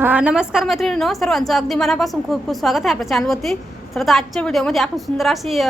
नमस्कार मैत्रिणींनो सर्वांचं अगदी मनापासून खूप खूप स्वागत आहे आपल्या चॅनलवरती तर आता आजच्या व्हिडिओमध्ये आपण सुंदर अशी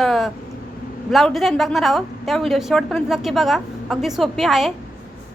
ब्लाऊज डिझाईन बघणार आहोत. त्या व्हिडिओ शेवटपर्यंत नक्की बघा. अगदी सोपी आहे.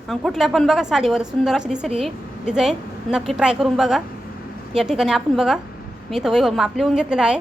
आणि कुठल्या पण बघा साडीवर सुंदर अशी दिसरी डिझाईन नक्की ट्राय करून बघा. या ठिकाणी आपण बघा. मी इथं वहीवर माप लिहून घेतलेलं आहे.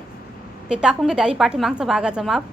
ते टाकून घेते. आधी पाठीमागचं भागाचं माप.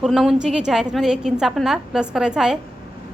पूर्ण उंची घ्यायची आहे. त्याच्यामध्ये एक इंच आपल्याला प्लस करायचं आहे.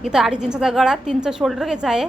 इथं अडीच इंचाचा गळा तीनचं शोल्डर घ्यायचं आहे.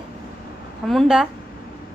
मुंडा.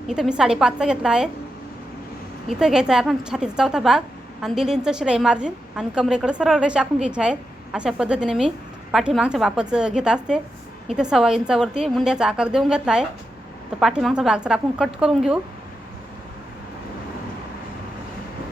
इथं मी साडेपाचचा घेतला आहे. इथं घ्यायचा आहे आपण छातीचा चौथा भाग आणि दिलींचं शिलाई मार्जिन आणि कमरेकडे सरळ रेषा आखून घ्यायची आहे अशा पद्धतीने मी पाठीमागच्या बापच घेत असते. इथं सव्वा इंचावरती मुंड्याचा आकार देऊन घेतला आहे. तर पाठीमागचा भाग जर आपण कट करून घेऊ.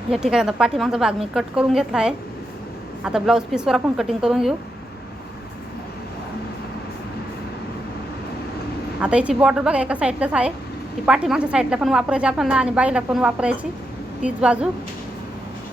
या ठिकाणी आता पाठीमागचा भाग मी कट करून घेतला आहे. आता ब्लाऊज पीसवर आपण कटिंग करून घेऊ. आता याची बॉर्डर बघा एका साईडलाच आहे. ती पाठीमागच्या साईडला पण वापरायची आपल्याला आणि बाईला पण वापरायची. तीच बाजू.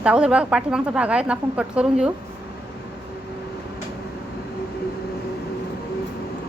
जाऊ अगोदर बघा पाठीमागचा भाग आहेत ना आपण कट करून घेऊ.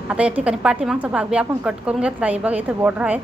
आता या ठिकाणी पाठीमागचा भाग बी आपण कट करून घेतला. आहे बघा इथं बॉर्डर आहे.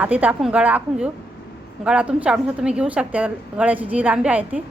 आता इथं आपण गळा आखून घेऊ. गळा तुमच्या अनुसार तुम्ही घेऊ शकता. गळ्याची जी लांबी आहे ती.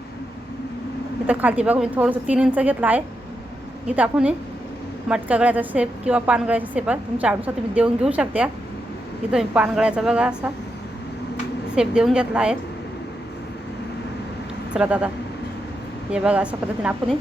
इथं खालती बघा मी थोडंसं तीन इंच घेतलं आहे. इथं आपण मटका गळ्याचा शेप किंवा पानगळ्याचा शेप आहे तुमच्या आवडीनुसार तुम्ही देऊन घेऊ शकता. इथं मी पानगळ्याचा बघा असा शेप देऊन घेतला आहे. चला दादा हे बघा अशा पद्धतीने आपण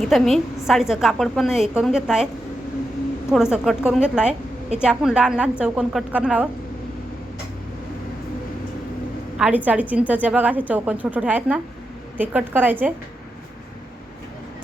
इथं मी साडीचं कापड पण हे करून घेतलं आहे. थोडंसं कट करून घेतलं आहे. याचे आपण लहान लहान चौकोन कट करणार आहोत. अडीच अडीच इंचाचे बघा असे चौकोन छोटे छोटे आहेत ना ते कट करायचे.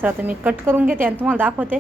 चला तर मी कट करून घेते आणि तुम्हाला दाखवते.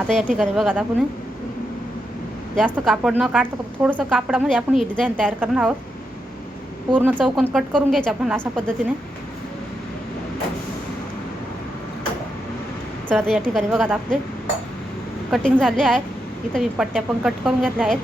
आता या ठिकाणी बघा आपण जास्त कापड न काढता फक्त थोडंसं कापडामध्ये आपण ही डिझाईन तयार करणार आहोत. पूर्ण चौकन कट करून घ्यायचे आपण अशा पद्धतीने. चला आता या ठिकाणी बघा आपले कटिंग झाले आहे इथं मी पट्ट्या पण कट करून घेतल्या आहेत.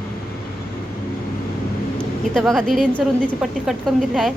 इथं बघा दीड इंच रुंदीची पट्टी कट करून घेतली आहे.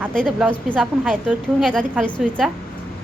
आता इथं ब्लाऊज पीस आपण आहे तो ठेवून घ्यायचा आधी खाली सुईचा.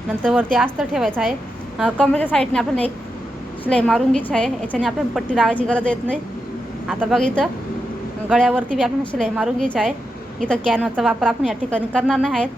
नंतर वरती आस्तर ठेवायचा आहे. कमरेच्या साईडने आपण एक शिलाई मारून घ्यायची आहे. याच्याने आपल्याला पट्टी लावायची गरज येत नाही. आता बघा इथं गळ्यावरती बी आपल्याला शिलाई मारून घ्यायची आहे. इथं कॅनवाचा वापर आपण या ठिकाणी करणार नाही आहेत.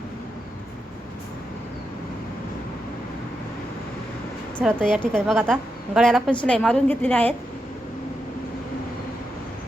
चला तर या ठिकाणी बघा आता गळ्याला पण शिलाई मारून घेतलेली आहेत.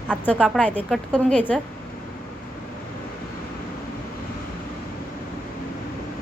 आजचं कापड आहे ते कट करून घ्यायचं.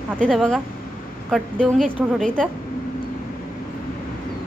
आता इथं बघा कट देऊन घ्यायचं थोडं थोडं इथं.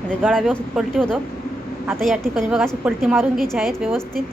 म्हणजे गळा व्यवस्थित पलटी होतो. आता या ठिकाणी बघा अशी पलटी मारून घ्यायची आहेत व्यवस्थित.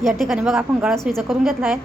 या ठिकाणी बघा आपण गळा सुईचा करून घेतला आहे.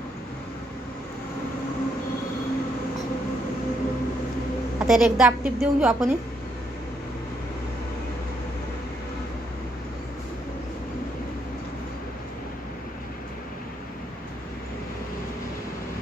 आता याला एक दाब टीप देऊन घेऊ आपण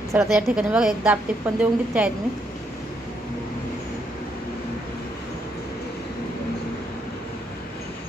चला आता या ठिकाणी बघा एक दाब टीप पण देऊन घेतले आहेत मी.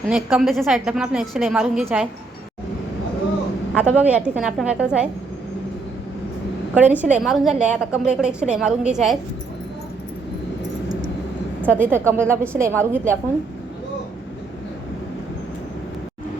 आणि एक कमरेच्या साईडला पण आपल्याला एक शिलाई मारून घ्यायची आहे. आता बघ या ठिकाणी आपण काय करायचं आहे? कडेने शिलाई मारून झाली आहे. आता कमरेकडे एक शिलाई मारून घ्यायची आहे. सध्या इथं कमरेला पण शिलाई मारून घेतली आपण.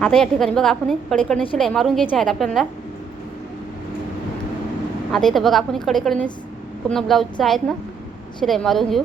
आता या ठिकाणी बघा आपण कडेकडने कडेकडे शिलाई मारून घ्यायची आहेत आपल्याला. आता इथं बघा आपण हे कडेकडे पूर्ण ब्लाऊजचं आहेत ना शिलाई मारून घेऊ.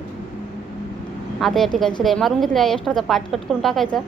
आता या ठिकाणी शिलाई मारून घेतली आहे. एक्स्ट्राचा पाठ कट करून टाकायचा.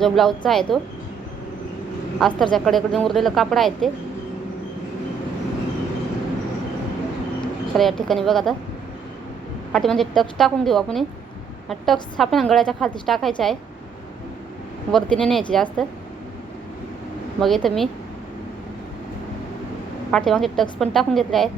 जो ब्लाऊजचा आहे तो. अस्तरच्या कडेकडे उरलेलं कापड आहे ते. चला या ठिकाणी बघा आता. पाठी म्हणजे टक्स टाकून घेऊ आपण टक्स आपण गळ्याच्या खालतीच टाकायचे आहे. वरतीने न्यायचे न्यायची जास्त. मग इथं मी पाठीमागे टक्स पण टाकून घेतले आहेत.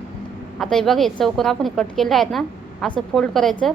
आता हे बघा हे चौकोन आपण कट केले आहेत ना असं फोल्ड करायचं.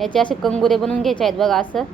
याचे असे कंगुरे बनवून घ्यायचे आहेत बघा असं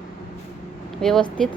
व्यवस्थित.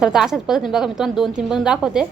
सर तर अशाच पद्धतीने बघा मी तुम्हाला दोन तीन बनवून दाखवते.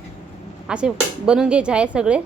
असे बनवून घ्यायचे आहेत सगळे.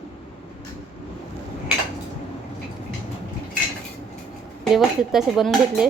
व्यवस्थित तसे बनवून घेतले.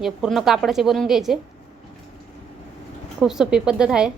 हे पूर्ण कापडाचे बनवून घ्यायचे. खूप सोपी पद्धत आहे.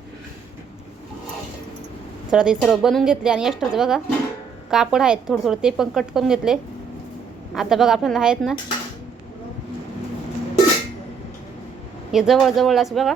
तर आता हे सर्व बनवून घेतले आणि एक्स्ट्राचं बघा. कापड आहेत थोडं थोडं ते पण कट करून घेतले. आता बघा आपल्याला आहेत ना. हे जवळजवळ असे बघा.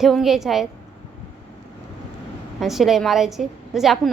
ठेवून घ्यायचे आहेत. आणि शिलाई मारायची. जसे आपण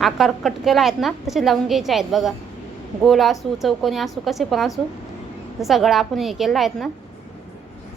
आकार कट केला आहेत ना तसे लावून घ्यायचे आहेत बघा. गोल असू चौकोनी असू कसे पण असू जसा गळा आपण हे केला आहेत ना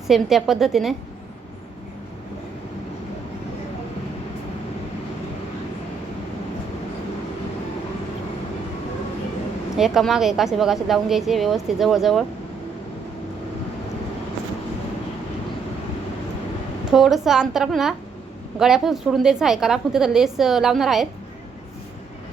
सेम त्या पद्धतीने. एका मागे एक असे बघा असे लावून घ्यायचे व्यवस्थित जवळजवळ. थोडंसं अंतर आपण ना गळ्यापासून सोडून द्यायचं आहे. कारण आपण तिथं लेस लावणार आहेत.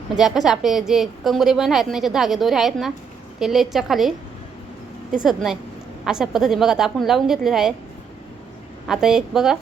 म्हणजे कसे आपले जे कंगोरे बन आहेत ना याचे धागे दोरे आहेत ना ते लेसच्या खाली दिसत नाही. अशा पद्धतीने बघा आता आपण लावून घेतलेलं आहे. आता एक बघा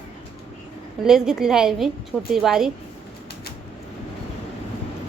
लेस घेतलेली आहे मी छोटी बारीक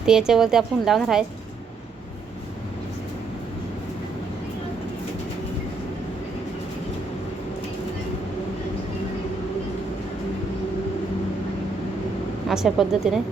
ते याच्यावरती आपण लावणार आहे. अशा पद्धतीने.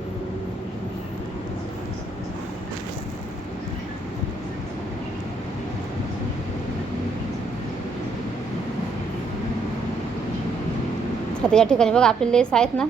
आता या ठिकाणी बघा आपले लेस आहेत ना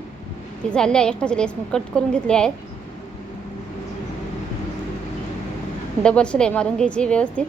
ती झाली आहे एक्स्ट्राची लेस मी कट करून घेतली आहे. डबल शिलाई मारून घ्यायची व्यवस्थित.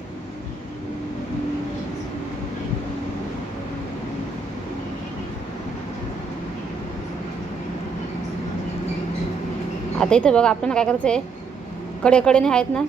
आता इथं बघा आपल्याला काय करायचं आहे कडे कडेने आहेत ना?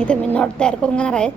इथं मी नॉट तयार करून घेणार आहेत.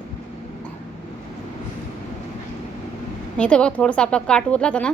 इथं बघा थोडंसं आपला काट उरला होता ना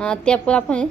अं, ते पण आपण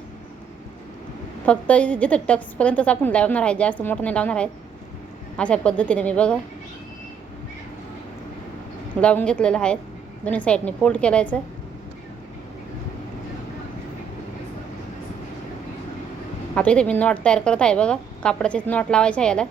फक्त जिथं टक्सपर्यंतच आपण लावणार आहे जास्त मोठं नाही लावणार आहे. अशा पद्धतीने मी बघा लावून घेतलेलं आहे. दोन्ही साईडने फोल्ड केलायचं. आता इथे मी नॉट तयार करत आहे बघा. कापडाचेच नॉट लावायचे आहे याला.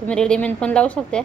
तुम्ही रेडीमेड पण लावू शकते.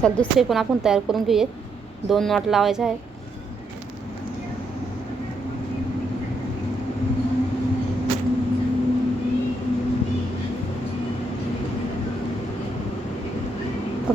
चल दुसरे पण आपण तयार करून घेऊया दोन नॉट लावायचे आहे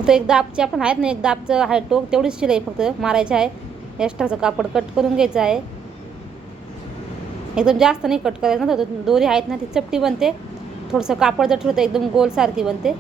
फक्त एक दाबचे पण आहेत ना एक दाबचं आहे टोक तेवढीच शिलाई फक्त मारायची आहे. एक्स्ट्राचं कापड कट करून घ्यायचं आहे. एकदम जास्त नाही कट करायचं ना दोरी आहेत ना ती चपटी बनते. थोडंसं कापड जर ठेवतं एकदम गोलसारखी बनते.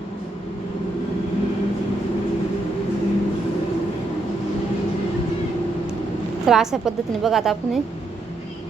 तर अशा पद्धतीने बघा आता आपण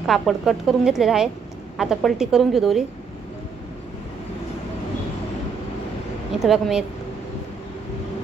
कापड कट करून घेतलेलं आहे. आता पलटी करून घेऊ दोरी. इथं बघा मी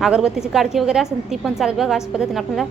अगरबत्तीची काडकी वगैरे असेल ती पण चालेल बघा अशा पद्धतीने आपल्याला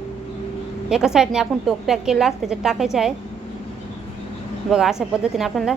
एका साईडने आपण टोक पॅक केला असं त्याच्यात टाकायचे आहे. बघा अशा पद्धतीने आपल्याला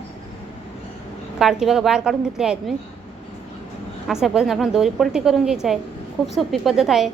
काडकी बघा बाहेर काढून घेतली आहेत मी. अशा पद्धतीने आपण दोरी पलटी करून घ्यायची आहे. खूप सोपी पद्धत आहे.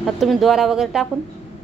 आता तुम्ही दोरा वगैरे टाकून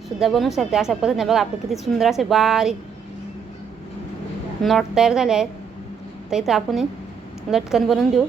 सुद्धा बनवू शकता. अशा पद्धतीने बघा आपले किती सुंदर असे बारीक नॉट तयार झाले आहेत. तर इथं आपण लटकन बनवून घेऊ.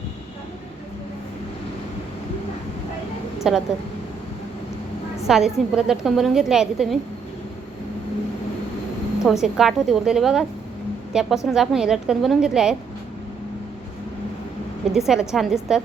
चला तर. साधे सिंपल लटकन बनवून घेतले आहे तिथं मी थोडेसे काठ होते उरलेले बघा. त्यापासूनच आपण हे लटकन बनवून घेतले आहेत. हे दिसायला छान दिसतात.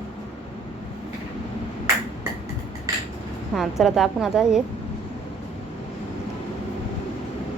हां चला तर आपण आता हे.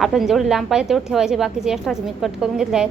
आपण जेवढे लांब पाहिजे तेवढे ठेवायचे बाकीचे एक्स्ट्राचे मी कट करून घेतले आहेत.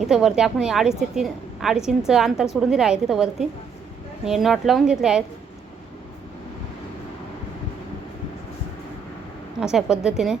इथं वरती आपण हे अडीच ते तीन अडीच इंच अंतर सोडून दिलं आहे तिथं वरती. हे नॉट लावून घेतले आहेत. अशा पद्धतीने.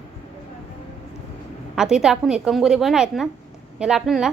आता इथं आपण हे कंगोरे बन आहेत ना याला आपल्याला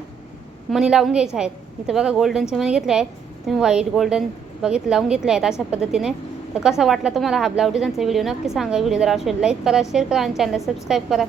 मणी लावून घ्यायचे आहेत. इथं बघा गोल्डनचे मणी घेतले आहेत. तुम्ही व्हाईट गोल्डन बघित लावून घेतले आहेत अशा पद्धतीने. तर कसा वाटला तुम्हाला हा ब्लाऊज डिझाईनचा व्हिडिओ नक्की सांगा. व्हिडिओ जर असेल लाईक करा शेअर करा आणि चॅनल सबस्क्राईब करा.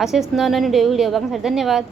असेच नवनवीन व्हिडिओ बघण्यासाठी धन्यवाद.